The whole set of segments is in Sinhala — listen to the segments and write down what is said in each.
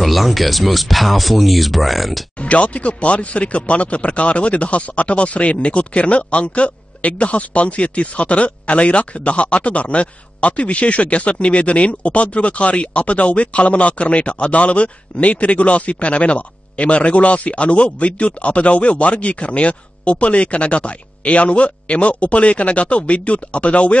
Sri Lanka's most powerful news brand. ජාතික පාරිසරික පනත ප්‍රකාරව දෙදහස් අටවසරේ නිකුත් කරන අංක එක්දහස් පන්සිය තිස් හතර ඇලයිරක් දහ අට දරන අති විශේෂ ගැසට් නිවේදනයෙන් උපද්‍රවකාරී අපදව්වේ කළමනාකරණයට අදාළව නීති රෙගුලාසි පැනවෙනවා. එම රෙගුලාසි අනුව විද්‍යුත් අපදව්‍ය වර්ගීකරණය උපලේඛනගතයි. ඒ අනුව එම උපලේඛනගත විද්‍යුත් අපදව්‍ය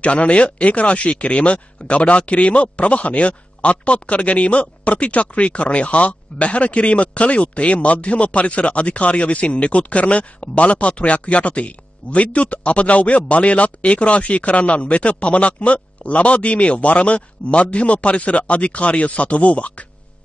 ජනනය ඒකරාශී කිරීම ගබඩා කිරීම ප්‍රවහණය අත්පත් කර ගැනීම ප්‍රතිචක්‍රීකරණය හා බැහැර කිරීම කළ යුත්තේ මධ්‍යම පරිසර අධිකාරිය විසින් නිකුත් කරන බලපත්‍රයක් යටතේ. විද්‍යුත් අපද්‍රව්‍ය බලයලත් ඒකරාශී කරන්නන් වෙත පමණක්ම ලබාදීමේ වරම මධ්‍යම පරිසර අධිකාරිය සතු වූවක්.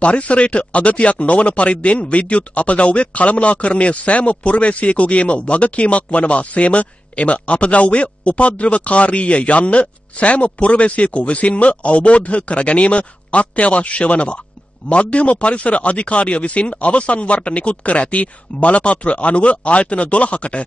පරිසරයට අගතියක් නොවන පරිද්දෙන් විද්‍යුත් අපද්‍රව්‍ය කළමනාකරණය සෑම පුරවැසියෙකුගේම වගකීමක් වනවා සේම එම අපද්‍රව්‍ය උපද්‍රවකාරීය යන්න සෑම පුරවැසියෙකු විසින්ම අවබෝධ කර ගැනීම අත්‍යවශ්‍ය වනවා. මධ්‍යම පරිසර අධිකාරිය විසින් අවසන් වරට නිකුත් කර ඇති බලපත්‍ර අනුව ආයතන දොළහකට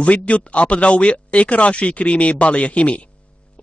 විද්‍යුත් අපද්‍රව්‍ය ඒකරාශී කිරීමේ බලය හිමි.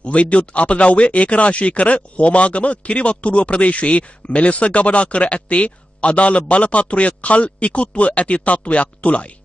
විද්‍යුත් අපද්‍රව්‍ය ඒකරාශී කර හෝමාගම කිරිවත්තුඩුව ප්‍රදේශයේ මෙලෙස ගබඩා කර ඇත්තේ අදාළ බලපත්‍රය කල් ඉකුත්ව ඇති තත්ත්වයක් තුළයි.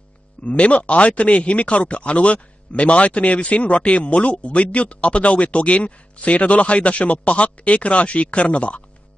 මෙම ආයතනයේ හිමිකරුට අනුව මෙම ආයතනය විසින් රටේ මුළු විද්‍යුත් අපද්‍රව්‍ය තොගෙන් සේට දොළහයි දශම පහක් ඒකරාශී කරනවා.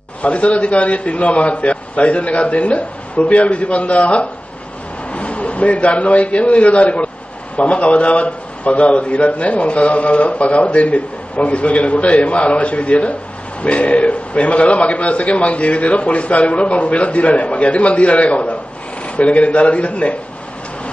පරිසර අධිකාරියට ඉන්නවා මහත්තයා ලයිසන් එකක් දෙන්න රුපියල් 25000ක් මේ ගන්නවයි කියන නිලධාරි කොට මම කවදාවත් පගාව දීලත් නැහැ මම කවදාවත් පගාව දෙන්නෙත් නැහැ. මම කිසිම කෙනෙකුට එහෙම අනවශ්‍ය විදියට මේ මෙහෙම කරලා මගේ පර්ස් එකෙන් මං ජීවිතේට පොලිස් කාර්යවලට මම රුපියලක් දීලා නැහැ. මගේ අතින් මං දීලා නැහැ කවදාවත්. වෙන කෙනෙක් දාලා දීලත් නැහැ.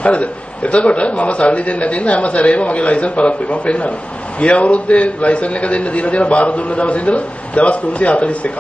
හරිද? එතකොට මම සල්ලි දෙන්නේ නැති ඉඳ හැම සැරේම මගේ ලයිසන් පරක්කු මම පෙන්නනවා. ගිය අවුරුද්දේ ලයිසන් එක දෙන්න දීලා දීලා බාර දුන්න දවසේ ඉඳලා දවස් 341ක්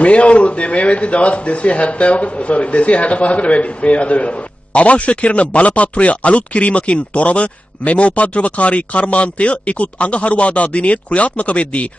මේ අවුරුද්දේ මේ වෙද්දි දවස් 270කට සෝරි 265කට වැඩි. මේ අද වෙනකොට. අවශ්‍ය කරන බලපත්‍රය අලුත් කිරීමකින් තොරව මෙම උපද්‍රවකාරී කර්මාන්තය ඉකුත් අඟහරුවාදා දිනේත් ක්‍රියාත්මක වෙද්දී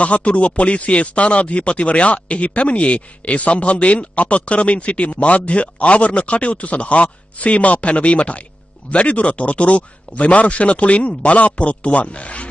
කහතුරුව පොලිසියේ ස්ථානාධිපතිවරයා එහි පැමිණියේ ඒ සම්බන්ධයෙන් අප කරමින් සිටි මාධ්‍ය ආවරණ කටයුතු සඳහා සීමා පැනවීමටයි. වැඩිදුර තොරතුරු විමර්ශන තුළින් බලාපොරොත්තු වන්න.